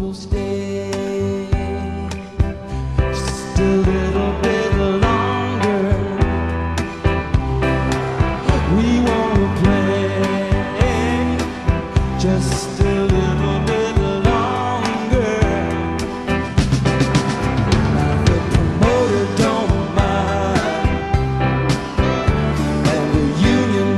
people stay just a little bit longer. We won't play just.